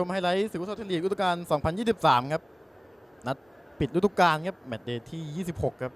ชมไฮไลท์ศึกฟุตซอลไทลีกฤดูกาล 2023 ครับ นัดปิดฤดูกาลครับ แมตช์เดย์ที่ 26 ครับ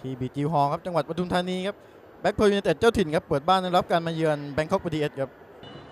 ที่บีจีฮอลครับ จังหวัดปทุมธานีครับ แบ็คเพลยูไนเต็ดเจ้าถิ่นครับ เปิดบ้านรับการมาเยือนแบงคอกบีทีเอสครับ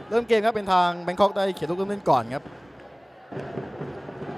เริ่มเกมครับ เป็นทางแบงคอกได้เขียนลูกเริ่มเล่นก่อนครับ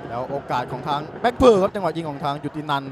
แล้วโอกาสของทางแบ็คเพลครับ จังหวะยิงของทางจุตินัน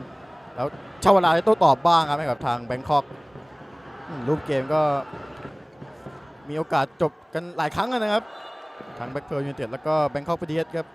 แล้วชาวลาได้โต้ตอบบ้างครับให้กับทางแบงคอกรูปเกมก็มีโอกาสจบกันหลายครั้งนะครับ ทางแบ็คเพิร์ลยูไนเต็ดแล้วก็แบงคอกพีดีเอสครับ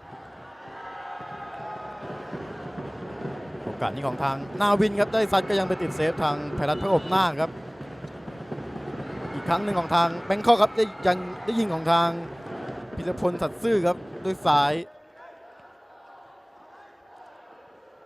โอกาสนี้ของทางนาวินครับได้ซัดก็ยังไปติดเซฟทางไพรัตพระอบหน้าครับ อีกครั้งหนึ่งของทางแบงคอกครับได้ยังได้ยิงของทางพิรพลสัตย์ซื่อครับด้วยซ้าย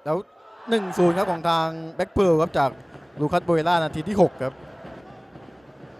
แล้ว1-0ครับของทางแบ็คเพิร์ลครับจากลูคัสโบเอล่านาทีที่ 6 ครับ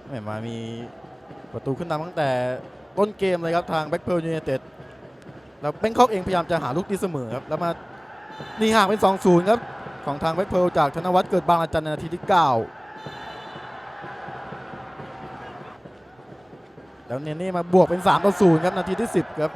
แหม่มามีประตูขึ้นนำตั้งแต่ ต้นเกมเลยครับทางแบ็คเพิร์ลยูไนเต็ดแล้วแบงคอกเองพยายามจะหาลูกตีเสมอครับแล้วมาหนีห่างเป็น 2-0 ครับ ของทางแบ็คเพิร์ลจากธนวัฒน์เกิดบางอาจันในนาทีที่ 9 แล้วเนเน่มาบวกเป็น 3 ต่อ 0 ครับ นาทีที่ 10 ครับ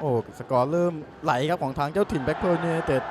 โอ้สกอร์เริ่มไหลครับของทางเจ้าถิ่นแบ็คเพิร์ลยูไนเต็ด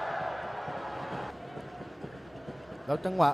แล้วจังหวะ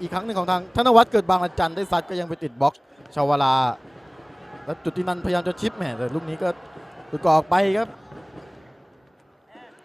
อีกครั้งหนึ่งของทางธนวัฒน์เกิดบางอาจันได้ซัดก็ยังไปติดบล็อกชาวลา แล้วจุดที่นันพยายามจะชิปแหมแต่ลูกนี้ก็หลุดกรอบไปครับ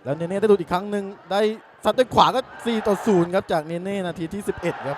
แล้วเนเน่ได้ดูอีกครั้งหนึ่งได้ซัดด้วยขวาก็ 4 ต่อ 0 ครับ จากเนเน่นาทีที่ 11 ครับ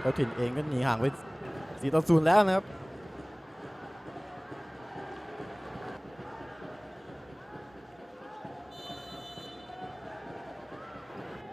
แล้วถิ่นเองก็หนีห่างไป 4 ต่อ 0 แล้วนะครับ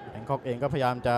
แบงคอกเองก็พยายามจะ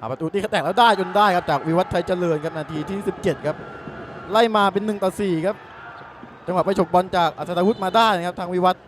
หาประตูที่เขาแตกแล้วได้จนได้ครับ จากวิวัฒน์ชัยเจริญครับนาทีที่ 17 ครับ ไล่มาเป็น1ต่อ4ครับจังหวะไปฉกบอลจากอัศดาวุธมาได้นะครับทางวิวัฒน์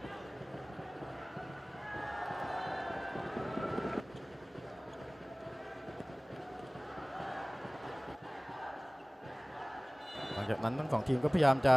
หลังจากนั้นทั้งสองทีมก็พยายามจะ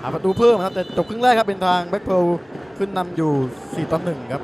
หาประตูเพิ่มนะครับแต่จบครึ่งแรกครับเป็นทางแบ็คเพลขึ้นนำอยู่ 4ต่อ1ครับ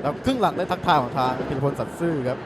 แล้วครึ่งหลังได้ทักทายของทางพิรพลสัตย์ซื่อครับ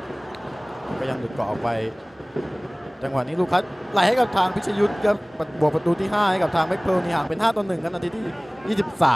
ก็ยังหลุดเกาะออกไป จังหวะนี้ลูกคัสไหลให้กับทางพิชยุทธ์ครับบวกประตูที่ 5 ให้กับทางแม็กเพลนี่ห่างเป็น 5ต่อ1ครับนาทีที่ 23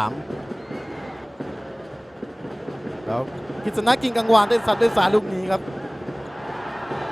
แล้วกิษณะกิงกังวานได้ซัดด้วยสายลูกนี้ครับ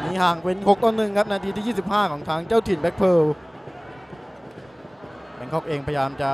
นี่ห่างเป็น 6ต่อ1ครับนาทีที่ 25 ของทางเจ้าถิ่นแบ็คเพลแบงคอกเองพยายามจะ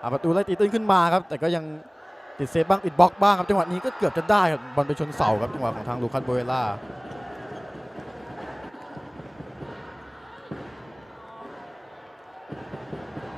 หาประตูไล่ตีตื้นขึ้นมาครับ แต่ก็ยังติดเซฟบ้างติดบล็อกบ้างครับจังหวะนี้ก็เกือบจะได้ครับบอลไปชนเสาครับจังหวะของทางลูคัสโบเอล่า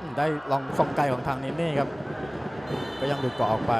อืม ได้ลองส่องไกลของทางเนเน่ครับ ก็ยังหลุดเกาะออกไป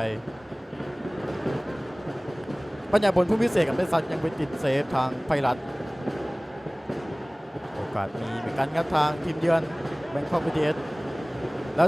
ปัญญาพลผู้พิเศษกับได้ซัดยังไปติดเซฟทางไพรัตโอกาสมีเหมือนกันครับทางทีมเยือนแบงคอกพีทีเอสแล้ว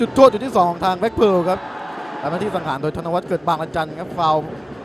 จุดโทษจุดที่2ของทางแบ็คเพิร์ลครับทำหน้าที่สังหารโดยธนวัฒน์เกิดบางระจันครับฟาว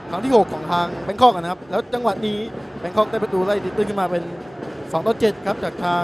ครั้งที่ 6 ของทางแบงคอกนะครับ แล้วจังหวะนี้แบงคอกได้ประตูไล่ติดตื้นขึ้นมาเป็น2ต่อ7ครับจากทาง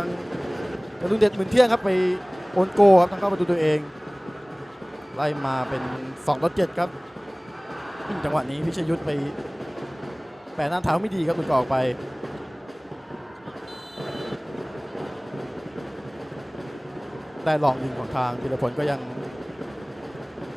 กรุงเดชหมื่นเที่ยงครับไป โอนโกครับทางเข้าประตูตัวเอง ไล่มาเป็น2ต่อ7ครับ จังหวะนี้พิชยุทธไปแปะหน้าเท้าไม่ดีครับหลุดกรออกไปได้ลองยิงของทางพิรพลก็ยัง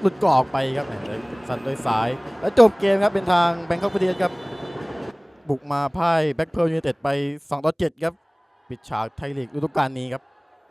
หลุดกรอออกไปครับแหมเลยสั่นด้วยซ้าย แล้วจบเกมครับเป็นทางแบงคอกพีเดียครับ บุกมาพ่ายแบ็คเพิร์ลยูไนเต็ดไป2ต่อ7ครับ ปิดฉากไทยลีกฤดูกาลนี้ครับ